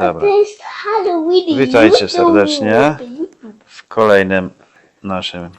Dobra. to jest Halloween. Witajcie serdecznie. W kolejnym naszym.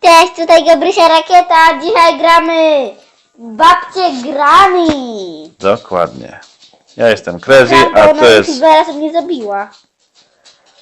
Cześć, tutaj Gabrysia Rakieta. Dzisiaj gramy w Babcie Grani. Dokładnie. Ja jestem Crazy, Prawda, a to jest dwa razy mnie zabiła.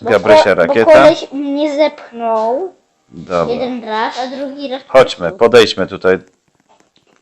Bo Gabrysia ko- Bo Rakieta. koleś mnie zepchnął. Dobra. Jeden raz, a drugi raz. Chodźmy, po podejdźmy tutaj.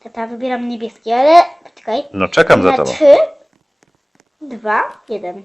Tata, wybieram niebieskie, ale poczekaj. No czekam za Na tobą. trzy, dwa, jeden.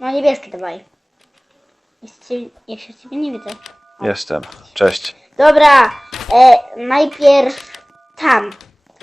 No niebieskie dawaj. Jeszcze, jeszcze ciebie nie widzę. Jestem. Cześć. Dobra, e, najpierw tam.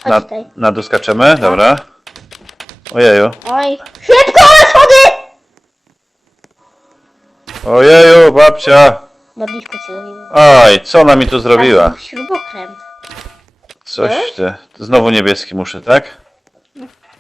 Chodź Na, tutaj. na dół skaczemy? Dobra. Ojeju. Oj, szybko schody! Ojeju, babcia. Babiszko cię zrobiło. Oj, co ona mi tu zrobiła? Śrubokręt. Coś ty. Znowu niebieski muszę, tak?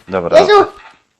Dobra. Jezu!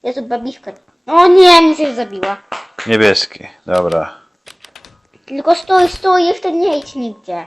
Jezu, babiszka. O nie, mnie się zabiła. Niebieski. Dobra. Tylko stój, stój, jeszcze nie idź nigdzie.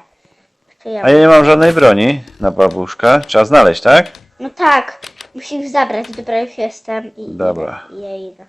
Ja. A ja nie mam żadnej broni na babuszka. Trzeba znaleźć, tak? No tak, musisz zabrać, dobra już jestem i Dobra. i ja idę.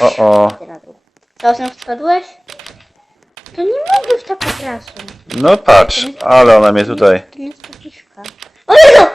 O, o. Idę na dół. Co, znów spadłeś? To nie mogłeś tak od razu. No patrz, ale ona mnie tutaj, To nie jest babiszka. O Jezu!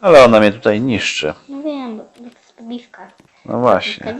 ale ona mnie tutaj niszczy. No wiem, bo bo babiszka. No właśnie.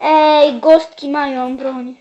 Ej, gostki mają broń.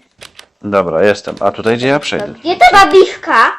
Dobra, jestem. A tutaj gdzie ja przejdę? Gdzie ta babiszka?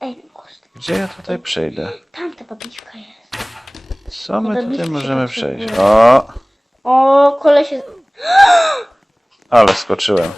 Ej, gostka. Gdzie ja tutaj przejdę? Tam ta babiszka jest. Co my tutaj możemy się przejść? O, O, kolesie... ale skoczyłem.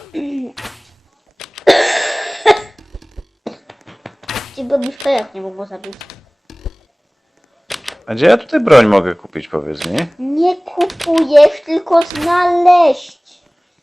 Gdzie babiszka jak nie mogło zabić? A gdzie ja tutaj broń mogę kupić, powiedz mi? Nie kupujesz, tylko znaleźć.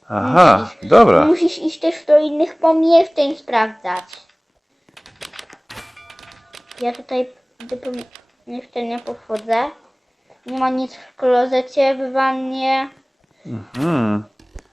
Aha, dobra. Musisz iść też do innych pomieszczeń sprawdzać. Ja tutaj do pomieszczenia pochodzę. Nie ma nic w klozecie, w wannie. Hmm.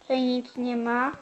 Tutaj nic nie ma.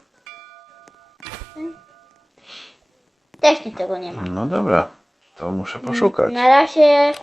Też niczego nie ma. No dobra, to muszę poszukać. Na razie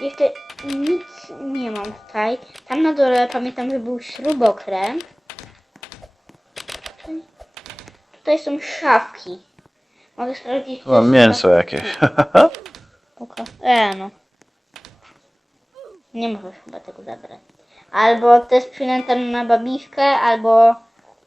jeszcze nic nie mam tutaj. Tam na dole pamiętam, że był śrubokręt. Tutaj są szafki. Mogę sprawdzić. Mam mięso jakieś. E, no. Nie możesz chyba tego zabrać. Albo to jest przynęta na babiszkę, albo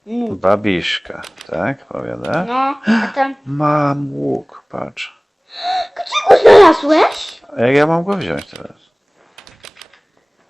nóż. Babiszka, tak? Powiada. No, a tam... Mam łuk, patrz. Gdzie go znalazłeś? A jak ja mam go wziąć teraz?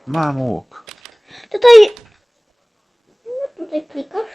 Mam łuk. Tutaj... No, tutaj klikasz.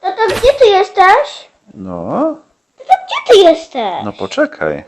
Tata, gdzie ty jesteś? No, Tata, gdzie ty jesteś? no poczekaj.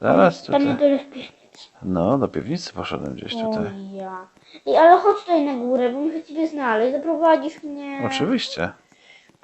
Zaraz Tam tutaj. piwnicy. No, do piwnicy poszedłem gdzieś tutaj. O ja. Ej, ale chodź tutaj na górę, bo muszę ciebie znaleźć. Zaprowadzisz mnie. Oczywiście.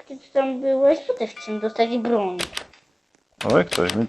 Gdzie ty tam byłeś? Bo też chcę dostać broń. Oj, ktoś mi...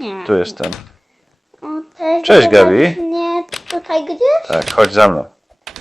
Nie. Tu jestem. O, Cześć, zaprowadzisz Gabi. mnie tutaj gdzieś? Tak, chodź za mną.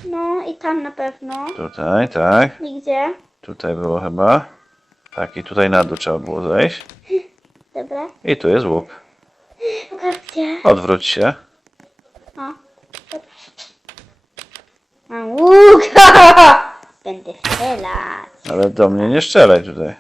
No i tam na pewno. Tutaj, tak. I gdzie? Tutaj było chyba. Tak, i tutaj na dół trzeba było zejść. Dobra. I tu jest łuk. Gdzie. Odwróć się. O. Mam łuk. Będę strzelać. Ale do mnie nie strzelaj tutaj.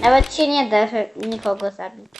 Nawet się nie da że nikogo zabić.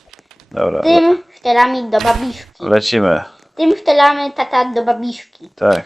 Dobra, le Tym strzelamy do babiszki. lecimy. Tym strzelamy tata do babiszki, Tak.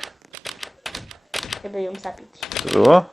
żeby ją zabić. Tu było?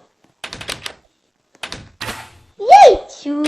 Jejciu!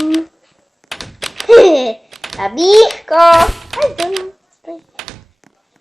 Babiszko! Chodź do nas. tutaj.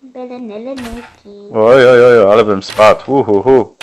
Belenele nuki. Oj, oj, oj, ale bym spadł. Uhuhu.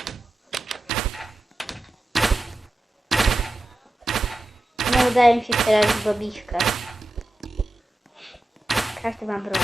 Nie udaje mi się teraz w babiszkę. Każdy ma broń.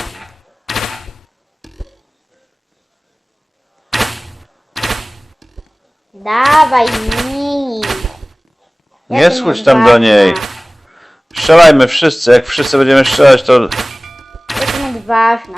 Dawaj mi! Nie Jestem schudź tam do niej. Strzelajmy wszyscy. Jak wszyscy będziemy strzelać, to... Jestem odważna.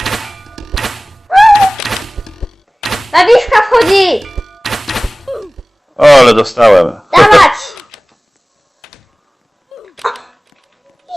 Babiszka wchodzi! O, ale dostałem. Dawać!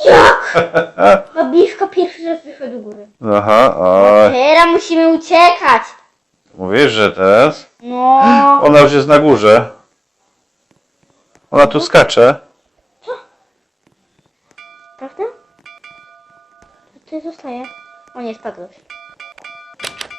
Jak? Babiszka pierwszy raz wyszła do góry. Aha, oj. Teraz musimy uciekać. Mówisz, że teraz? No. Ona już jest na górze. Ona tu skacze. Prawda? Tutaj zostaje. O nie, spadłeś.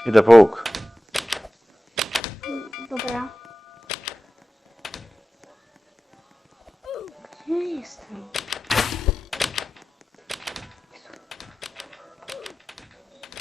Idę po łuk. Dobra. Gdzie jestem?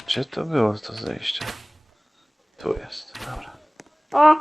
Gdzie to było to zejście? Tu jest, dobra. O!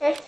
Cześć.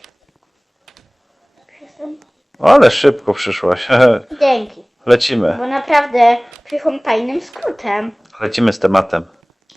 Jestem. Ale szybko przyszłaś. Dzięki. Lecimy. Bo naprawdę przyszłam tajnym skrótem. Lecimy z tematem.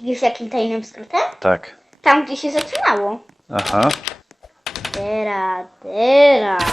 Wiesz jakim tajnym skrótem? Tak. Tam, gdzie się zaczynało. Aha. Teraz, teraz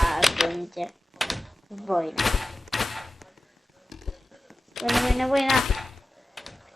będzie wojna. Wojna, wojna, wojna.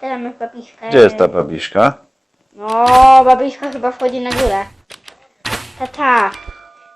Teraz my babiszka. Gdzie jest ta babiszka? No, babiszka chyba wchodzi na górę. Tata,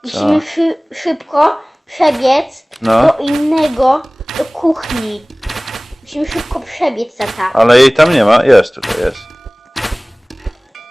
musimy szy szybko przebiec No. do innego, do kuchni. Musimy szybko przebiec, tata. Ale jej tam nie ma. Jest, tutaj jest.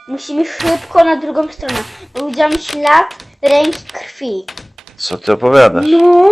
Musimy szybko na drugą stronę, bo widziałam ślad ręki krwi. Co ty opowiadasz? No,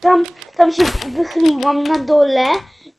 tam, tam się wychyliłam na dole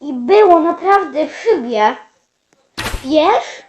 i było naprawdę w szybie. Wiesz?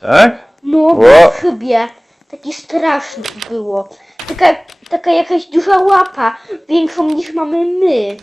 Tak? No, Ło. w szybie. Taki straszny było. Taka, taka jakaś duża łapa, większą niż mamy my.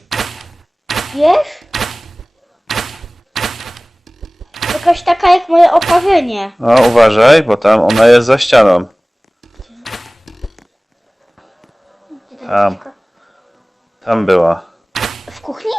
Wiesz? Jakaś taka jak moje oparzenie. No uważaj, bo tam ona jest za ścianą. Tam. Tam była. W kuchni?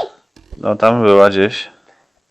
No tam była gdzieś.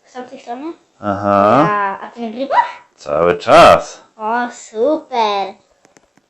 Z tamtej strony? Aha. A, a ty nagrywasz? Cały czas. O, super.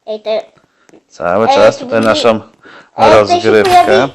Ej, to... Cały Ej, czas tu tutaj naszą Ej, się rozgrywkę. pojawi-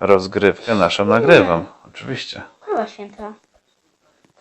Rozgrywkę naszą nagrywam. Oczywiście. Króla święta.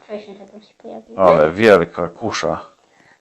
Króla święta tam się pojawił. Ale wielka kusza.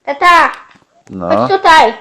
Tata! No, Chodź tutaj!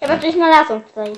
Chyba coś znalazłam tutaj.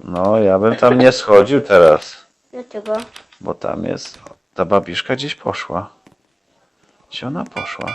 no ja bym tam nie schodził teraz. Dlaczego? Bo tam jest. Ta babiszka gdzieś poszła. Gdzie ona poszła?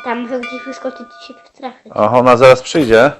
A tam może gdzieś wyskoczyć i się wstraszyć. O, ona zaraz przyjdzie.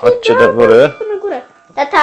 Chodźcie do góry. Na górę. Tata,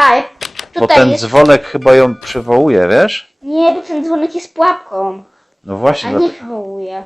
Bo tutaj ten jest... dzwonek chyba ją przywołuje, wiesz? Nie, bo ten dzwonek jest pułapką. No A właśnie, nie dlatego- przywołuje.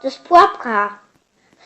To jest pułapka.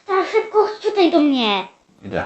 Tata, szybko chodź tutaj do mnie. idę.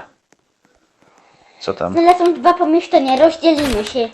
Co tam? Znalazłam dwa pomieszczenia, rozdzielimy się.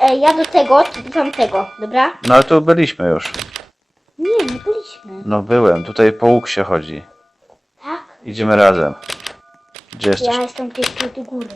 Ej, ja do tego, ty do tamtego, dobra? No ale tu byliśmy już. Nie, nie byliśmy. No byłem, tutaj po łuk się chodzi. Tak? Idziemy razem. Gdzie jesteś? Ja jestem gdzieś tu do góry.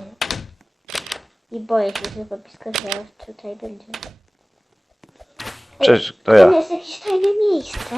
I boję się, że babiska zaraz tutaj będzie. Cześć, to ja. jest jakieś tajne miejsce.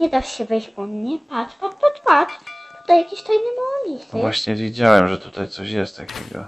Nie da się wejść po mnie. Patrz, patrz, patrz, patrz. Tutaj jakieś tajne małe miejsce. No właśnie widziałem, że tutaj coś jest takiego.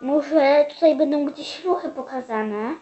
Może tutaj będą gdzieś ruchy pokazane.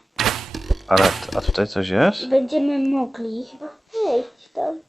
Ale, a tutaj coś jest? Będziemy mogli chyba wejść tam.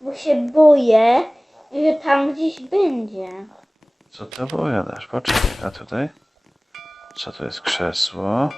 Bo się boję, że tam gdzieś będzie. Co ty opowiadasz? Poczekaj, a tutaj? Co to jest krzesło?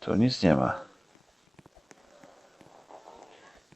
Tu nic nie ma.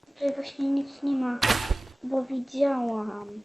Tutaj właśnie nic nie ma, bo widziałam.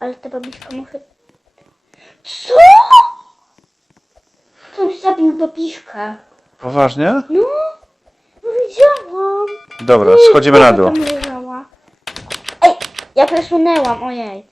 Ale ta babiczka może... Co? Ktoś zabił babiszkę. Poważnie? No, no widziałam. Dobra, schodzimy na dół. Tam leżała. Ej, ja przesunęłam, ojej.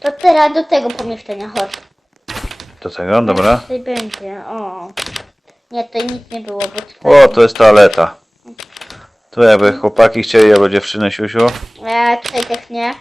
To teraz do tego pomieszczenia chodź. Do tego, dobra. Tutaj będzie, o. Nie, tutaj nic nie było, bo tutaj... O, to jest toaleta. Tu jakby chłopaki chcieli albo dziewczyny siusiu. E, tutaj też nie.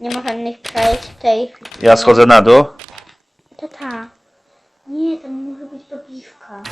Nie ma żadnych przejść. Tutaj. Ja schodzę na dół. Tata. Nie, to może być babiszka.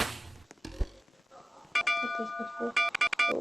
Co to jest. U.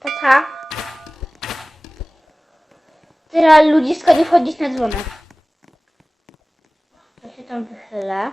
Tata. Teraz ludziska nie wchodzić na dzwonek. Ja się tam wychylę.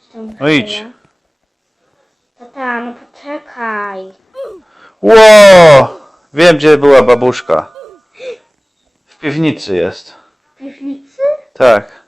Się tam No idź. Tata, no poczekaj. Ło! Wiem gdzie była babuszka. W piwnicy jest. W piwnicy? Tak.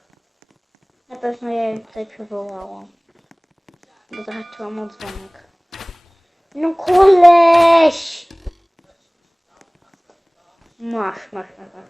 Na pewno ja ją tutaj przywołałam. Bo zahaczyłam o dzwonek. No koleś! Masz, masz, masz, masz.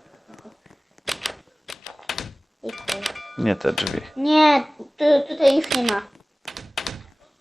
I tu. Nie te drzwi. Nie, tu, tutaj już nie ma.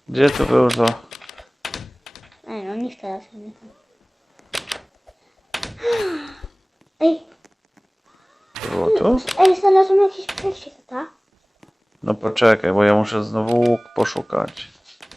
Gdzie tu był to? Ej, no niż teraz. Nie. Ej, Było tu? ej, znalazłam jakieś przejście, tata. No poczekaj, bo ja muszę znowu łuk poszukać.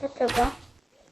Dlaczego?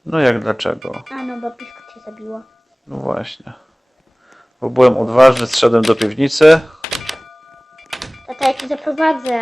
No jak dlaczego? A no, bo piszko cię zabiła. No właśnie. Bo byłem odważny, zszedłem do piwnicy. Tata, ja cię zaprowadzę.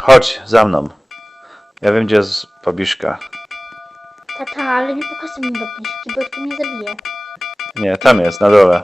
Chodź, za mną. Ja wiem, gdzie jest babiszka. Tata, ale nie pokazuj mi babiszki, bo jeszcze mnie zabije. Nie, tam jest, na dole.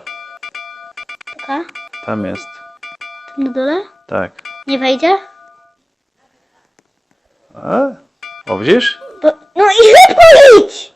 Tam jest. Tu na dole? Tak. Nie wejdzie? A? O, widzisz? Bo... No i idź!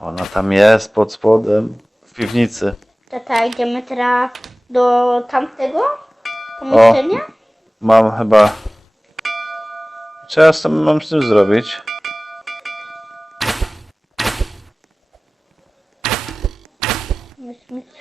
Ona tam jest, pod spodem. W piwnicy. Tata, idziemy teraz do tamtego pomieszczenia? Mam chyba... Co ja z tym mam z tym zrobić?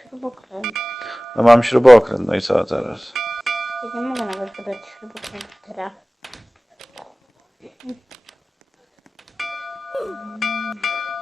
Śrubokręt. No mam śrubokręt, no i co teraz? Ja nie mogę nawet wybrać śrubokrętu teraz.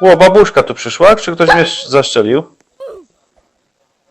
Ło, babuszka tu przyszła? Czy ktoś mnie zaszczelił?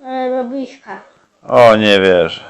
E. O, nie wierzę.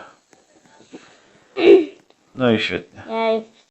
No i świetnie. Ja